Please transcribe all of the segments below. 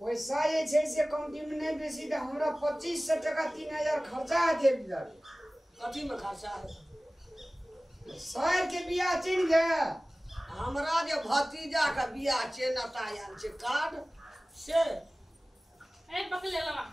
पैसा जे छै से कमती में नहीं बेसी तो हमरा पच्चीस सौ टका तीन हज़ार खर्चा दे जाबे कथी में खर्चा है सर के बियाह चिन्ह गए। हमरा जे भतीजा के बियाह नता आयल छै कार्ड से? ए पकले लवा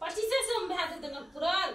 पच्चीसे से हम भए जेतै पुरल।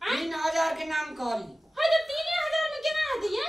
तीन हज़ार के नाम कहली है तो तीन हज़ार में केना हेतै ये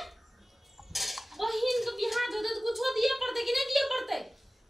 बहिन के बियाह जो तो कुछो दिए पड़तै कि नहीं दिए पड़तै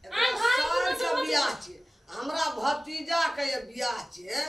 आ एकरा भाई सर के बियाह छै हमरा के बियाह छै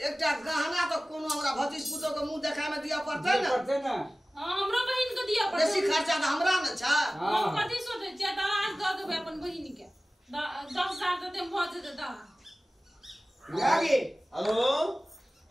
एकटा गहना तो कोनो हमरा भतीज पुतोह के मुँह देखाय में दिया पड़तै ने। पड़ते ना। हाँ हमरो बहिन के दिए पड़तै। बेसी खर्चा तो हमरा ने छै। हम कथी सोचै छियै दराज दऽ देबै अपन बहिन के द- दस हज़ार दऽ देम भऽ जेतै दराज। लागे हेलो?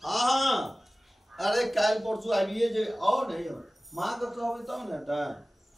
हाँ हाँ अरे काल्हि परसू आबिए जे आओ ने यौ। माँ के कहबै तब ने टा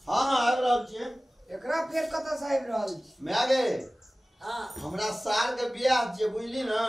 हाँ हाँ आबि रहल छियै? एकरा फेर कतऽ से आबि रहल छी? मैं गे हाँ हमरा साल के बियाह छियै बुझली ना?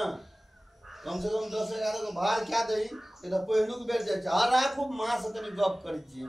कम से कम दस एगारह गो भाड़ क्या दही से तऽ पहिलुक बेर छै हर रात खूब माँ से कनि गप करै छियै।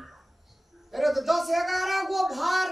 अरे तो दस ग्यारह गो भार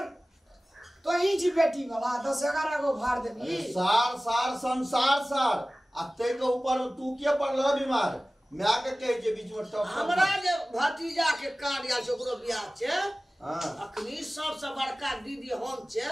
तो ही छी बेटी वाला दस ग्यारह गो भार देबी सार सार संसार सार। आ ताहि के ऊपर तू के पड़ल बीमार। माय के कहै छै बीच में टप हमरा जे भतीजा के कार्ड आयल ओकरो बियाह छै हाँ। अखनी सबसे बड़का दीदी हम छै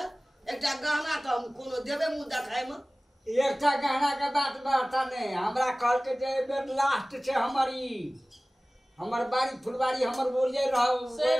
एकटा गहना तो हम कोनो देबे मुँह देखाय एकटा गहना के बात बता नहीं हमरा कहलकै जे एहि बेर लास्ट छै हमर ई। हमर बाड़ी फुलबाड़ी हमर बोलिए रह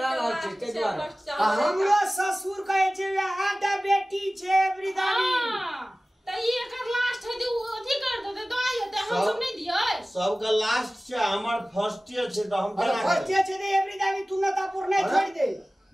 रहल छै ताहि दुआरे। हमरो ससुर कहै छै आटा बेटी छै वृद्धानी हाँ ई एकर लास्ट है उ अथी कर देतै दवाई हेतै हम सब नहीं दियै। सबके लास्ट छै हमर फर्स्टे छै तऽ हम फर्स्टे छै रे तू न तापुर नहीं छोड़ दे।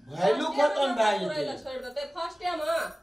वैल्यू खत्म भए जेतै छोड़ देते फ़र्स्ट टाइम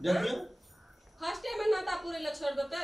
देखियौ फ़र्स्ट टाइम में नाता पूरे ला छोड़ देते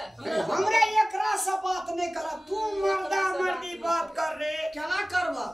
हमरे एकरा से बात नहीं कर। तू मर्दा मर्दी बात कर रे केना करबह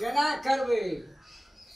केना करबै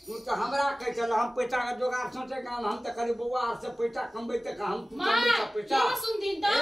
तू तऽ हमरा कहै छल हम पैसा के जोगाड़ सोचे काम हम तऽ करी बौआ आर से पैसा कमबै तऽ हम तू माँ कमबै तऽ पैसा? ये सुनथिन त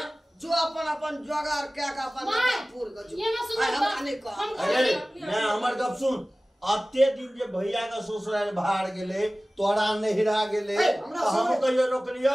जो अपन अपन जोगार कए के अपन माय, नेतापुर के जो ये ना सुनो तो- हमरा नहि कह हम- अरे मैं हमर गप सुन। अते दिन जे भैया के ससुराल भाड़ गेलै तोरा नहिरा गेलै हमरा हम। कहियो रोकलियौ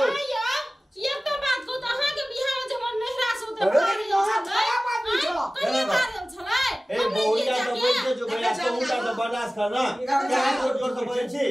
एक तो बात त अहाँ के बियाह में जे हमर नहिरा से होते अरे, यहाँ छलै बात? छलै ए जाके। बैठे जो भैया तो उनका तो बर्दाश्त कर ना क्या ज़ोर ज़ोर से बोलै छी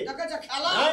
खेला हैं?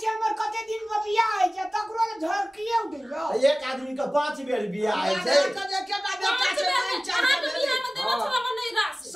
छै हमर कते दिन में बियाह है तकरो उठे गयो एक आदमी के पाँच बेर बियाह हमरा के बेटा छै बेर में चार अहाँ बियाह में देने हाँ। छलै नहिरा से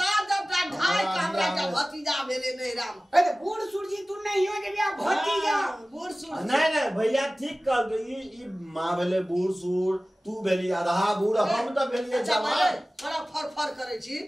सात टा का हाँ, हाँ। भतीजा भेले नहीं राम। अरे बूढ़ सूरजी तू नहीं हो जे बियाह भतीजा? बूढ़ सूढ़ नहीं नहीं भैया ठीक कहल ई ई माँ भेलै बूढ़ सूढ़ तू भेली आधा बूढ़ हम अच्छा भाई जवान थोड़ा फर फर करे छी।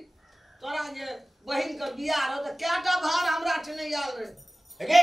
तोरा जे बहिन के बियाह रहो त केटा भार हमरा ठे नहीं आयल रहे? गे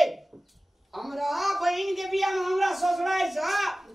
हमरा बहिन के बियाह में हमरा ससुराल से।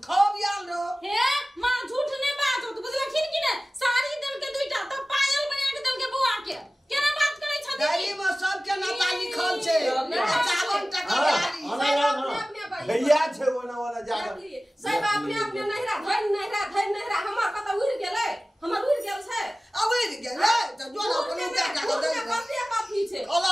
खूब आयल रहो। हे माँ झूठ नहीं बात हो तो बुझलखिन कि ने साड़ी देल के दुईटा त पायल बना के देल के बौआ के केना बात करै छथिन डायरी में सबके नाता लिखल छै। पचावन टका डायरी सब। भैया छै ओना ओना जाके सब अपने अपने नहिरा धैर नहिरा धैर नहिरा। हमर कतऽ उड़ि गेलै? हमर उड़ि गेल छै? अबैर गेलै? त जो ना कोनो के क्या का दे के कते कथी छै। खोला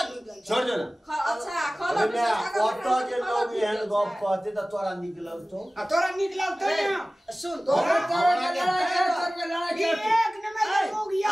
छोड़ दे ना। अच्छा खल अरे ऑटो जे लोग एहन गप कहते तऽ तोरा नीक लगतौ? आ तोरा नीक लगतौ ना? सुन तोरा तोरा लड़ाई के के लड़ाई के एक नंबर के हो गया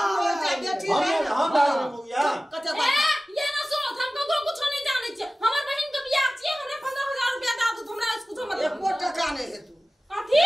एकटा बेटी हम हम भाग मुगिया कते बात ये ना सुनो हम ककरो कुछो नहीं जानै छियै हमर बहिन के बियाह छियै हमरा 15000 रुपया दे दू हमरा इसको मत एको टका नहीं है तू कथी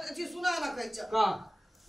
अथी सुना ना कहै छ का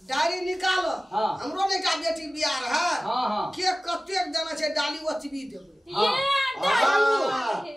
डायरी निकालो हाँ। हमरो ने एकटा बेटी बियाह रहे हाँ हाँ के कतेक देना छै डाली ओतबी देबै ये हाँ।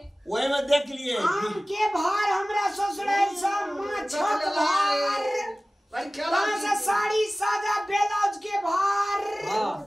देख लिए आम के भार हमरा ससुराल से माछक भार भाई साड़ी सादा ब्लाउज के भार? हाँ।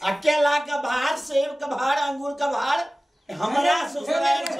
अकेला के भार सेब के भार अंगूर के भार? हमारा ससुराल से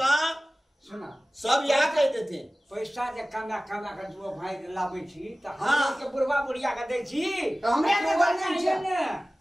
सुना। सब यहाँ कह देते पैसा जे कमा कमा के दुओ भाई के लाबै छी तऽ हाँ। हम के बुढ़वा बुढ़िया के दै छी। तो हमरा के गार्जियन छै ने।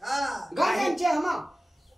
हाँ। गार्जियन छै हम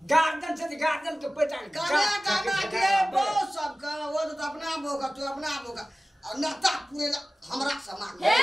गार्जियन से गार्जियन के पैसा गाना गाना के बहुत सब का वो तो अपना बोगा तू अपना बोगा और नाता पूरे हमरा समान। हे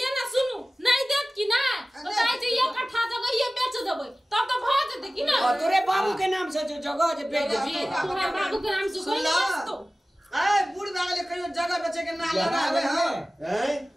ये ना सुनू नहीं देत कि ना? बताइ जे ये कट्ठा जगह ये बेच देबै। तब तो भ जेतै कि ना? तोरे बाबू के नाम से जो जगह जे बेच जी तोरा बाबू के नाम से कोई सुनला? नहीं ए बूढ़ भए कहियो जगह बेचे के नाम लगावे में हम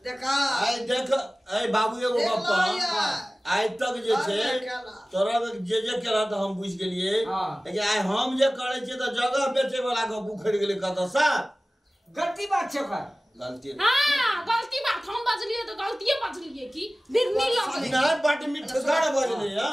देखा। आइ देख ए बाबू एगो। या। आइ तक जे छै तोरा जे जे केला तऽ हम बुझि गेलियै। हाँ। लेकिन आइ हम जे करै छियै तऽ जगह बेचे वाला के उखड़ि गेलै कतऽ सा गलती बात छै ओकर। गलती हाँ। गलती बात हम बजलिए तो गलतिए बजलिए की? बिरनी लग नहीं। बट मिठगर बजलै या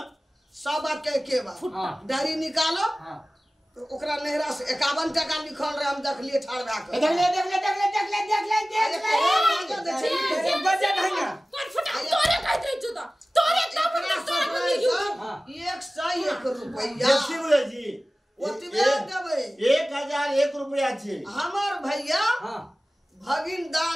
सब बात के के बात हाँ। डायरी निकालो। हाँ। तो ओकरा नहरा से एकावन टका लिखल रहे हम देखलिए ठाड़ भए के। देख ले देख ले देख ले देख ले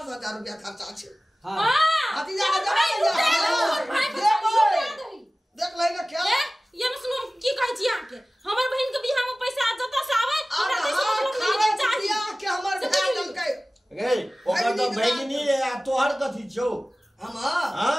पचास हज़ार रुपया खर्चा छै हाँ हाँ भतीजा के जमा भाई लिया। उठा ले, हाँ, भाई देबै। उठा दही। देख ले ना क्या ए, ये न सुनो की कहै छी अहाँ के हमर बहिन के बियाह में पैसा जतऽ से आवे और हमरा देश हाँ, में लोग खावे नहीं के चाहिए बियाह के हमर से भाय बुझली। देलकै गे ओकर तऽ भगिनी के भगिनी आ तोहर कथी छौ हमर हाँ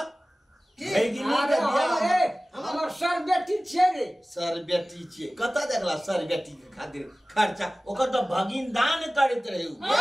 की भगिनी अरे के हमर बियाह रे, हमर सर बेटी छियै रे सर बेटी छियै कतऽ देखला सर बेटी के खातिर खर्चा ओकर तऽ भगिन दान करैत रहै। ए,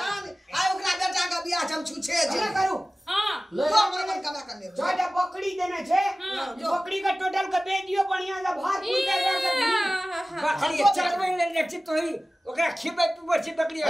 दान आइ ओकरा बेटा के बियाह हम छुछे छी क्या करूँ हाँ ले दो बराबर कमा कर ले छोटा बकरी देने छे हाँ, बकरी का टोटल के बेच दियो बढ़िया से भात फूल के रख के बकरी चरबै ले ले छी तोही ओकरा खिबै पिबै छी बकरी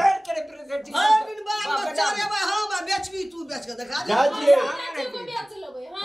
सर करे प्रेजेंट हर दिन बाद में चढ़ेबै हम आ बेचबी तू बेच के देखा जा को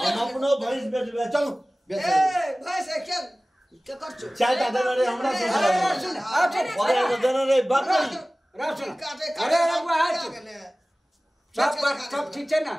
हम अपनो भैंस बेचबै चलू बेच लेबै। ए भाई से के के कर छो चारि टा देने रहे हमरा से अरे, अरे, सुन, आ, सुन। ओकरा तऽ देने रहे बकरी राशन काटे अरे रघुआ क्या हाथ गेले? सब बात सब ठीक छै ना?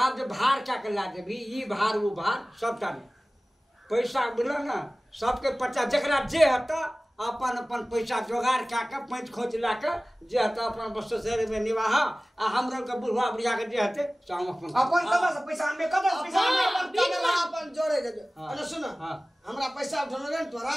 आब जे भार क्या कर ला देवी भार वो भार सब पैसा मिलो ना सबके पचास जरा जे हता अपन अपन पैसा जोगाड़ कए के पैंच खोज ला के जे हता अपन बस शहर में निवाह आ हमरो के बुढ़वा बुढ़िया के जे हते से हम अपन अपन से पैसा हमें पैसा अपन अपन जोड़े दे। अरे सुन हाँ। हमरा पैसा रे तोरा।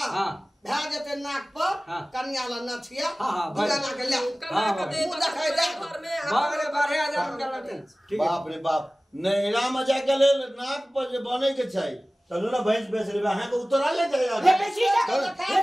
भए जेते नाक पर। कन्या ला नथिया के ले। हाँ, भाई। मुँह देखाइ दे घर में हज़ार रुपया लगतै है। बाप रे बाप नैहरा में जाके लेल नाक पर जे बने के छै चलू ना भैंस बेच लेबै अहाँ के उतरा ले जाइए ले बेची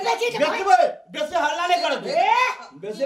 बेची जा बेचबै बेचे हल्ला नहीं करत। बेचे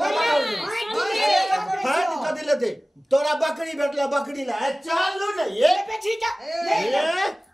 फाट कथी लेते। तोरा बकरी बेटला बकरी ला चालू ने ये। ले बेची जा ले ये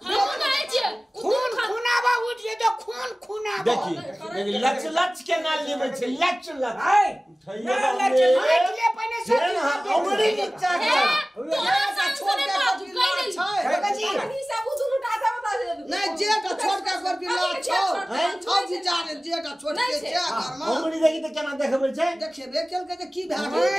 हम कहै छियै खून खूनाबा उठ जे तो खून खूनाबा। देखी देखी, लच लच के नाल निमे छै लच लच आय थैया लच। माइक ले पहले से चीज़ अमरी नीचा कर। तोरा संग छोड़ से के बाजू कोई कहि लाज देली छै बेची पानी से वो दुनू टाटा बता दे नहीं जेटा छोड़ के कर भी लाज छौ हैं? छौ विचार जेटा छोड़ के छै। घर में। अमरी देखी तऽ केना देखबै छै? देखिए रे केल के भए?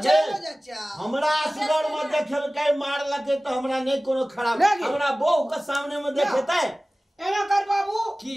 गेल जा हमरा असगर में देखेलकै मारलकै तऽ हमरा नहीं कोनो खराब। हमरा बहू के सामने में देखेतै। एना कर बाबू। की?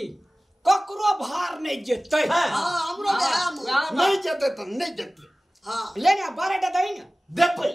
ककरो भार नहीं जेतै। हाँ। हमरो बिहार में हाँ, जेतै तऽ नहीं जेतै। हाँ। ले ना बारह टा दही ना। देबै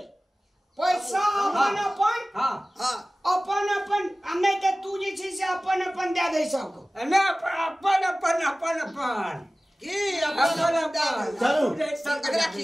पैसा अपन अपन। हाँ। हाँ। अपन अपन आ तो तू जे छै से अपन अपन दे दे सबको। ना अपन अपन अपन अपन की अपन अपन चलू। एकरा की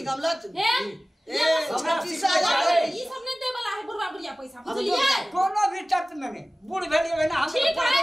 हे? सिखा हज़ार दे। ई सब नहीं दे वाला है बुढ़वा बुढ़िया पैसा बुझलिए? तो- कोनो भी चर्च में नहीं। बूढ़ भेलिए ना हम ठीक है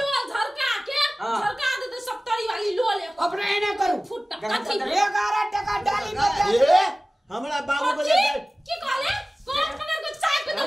लो झरका के हाँ। झरका दे दे सप्तरी वाली लो ले। अपने एने करू। फुट कथी? बात ग्यारह टका डाली ए हमरा बाबू जे की कहले कौन कलर के चाय पे अरे,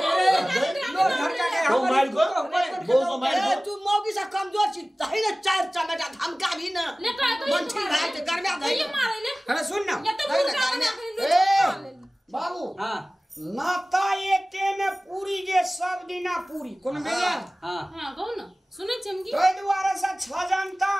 लो झरका के वो हमारी मार को, को- वो तो मार को। तू मौगी से कमज़ोर छी तही ने चार चमेटा धमका भी ना। ले का तो भाई ते दे ये मारे ले। अरे सुन ना। ये तो। के ए बाबू। हाँ। नाता एते ने पूरी जे सब दिना पूरी। कोन हाँ हाँ। कहू ना। सुनै छी हम की तै से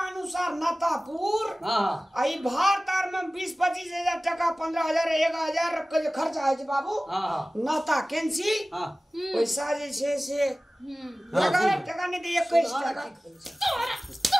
अनुसार नातापुर। हाँ ई तार में बीस पच्चीस हज़ार टका पंद्रह हज़ार एक हज़ार के खर्चा बाबू। हाँ नाता कैंसिल हाँ। पैसा जे छै से हम्म। हाँ, तोरा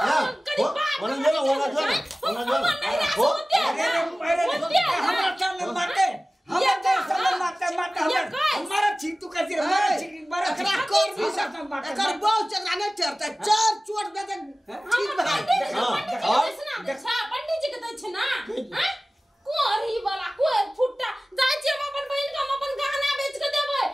हाँ, करी ना, ओना जो ना, ओना जो ना। वो, अरे अरे हमारा सामने मारते हमारा ये मारते मारते हमारा? का? हमारा चीतू कैसे हमारा चीतू हमारा कर भी हमारा मारते, एकर मारते। बहु चकरा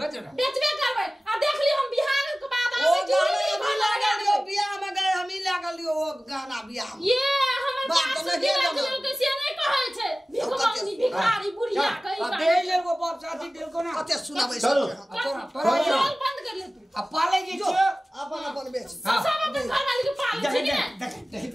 बेचबे बेचबे करबे आ देख लियो हम बिहार के बाद आवे चूड़ी भी लगा दियो बियाह में गए हम ही लगा लियो ओ गाना बियाह में। ये हमर बाप से जे लगा लियो के से नहीं कहै छै भिखमनी भिखारी बुढ़िया कहि का दे ले गो बाप साथी दिल को ना। कते सुनाबै सब तोरा तोरा बंद कर ले तू। आ पाले जे छो अपन अपन बेच। सब अपन घर वाली के पाले छै ने? देख देख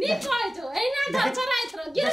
नीक कहै छौ एना घर चराइत रह गिर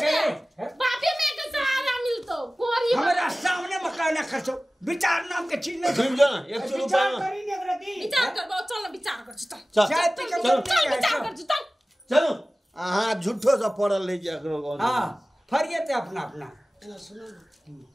विचार नाम के चीज़ नहीं सुन जो ना एक सौ रुपया विचार में करी ने रदी विचार कर बहुत चल विचार कर चल। चल के चलो। चल विचार कर चल चलो। अहाँ झूठो से पड़ल रही जा करो हाँ फरिए ते अपना अपना। एना सुनो न।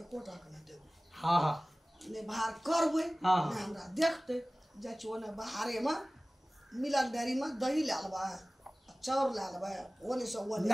एकोटा के देबै हाँ हाँ। ने बाहर करबै हाँ। हमरा देखतै छियै ओने बाहरे में मिलन डेयरी में दही लै लेबै चाउर लै लेबै ओने से में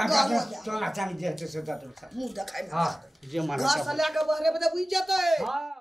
चला चाली दे से तो मुँह देखाइ में जे घर से लए के बहरे बदे बुझि जेतै हाँ।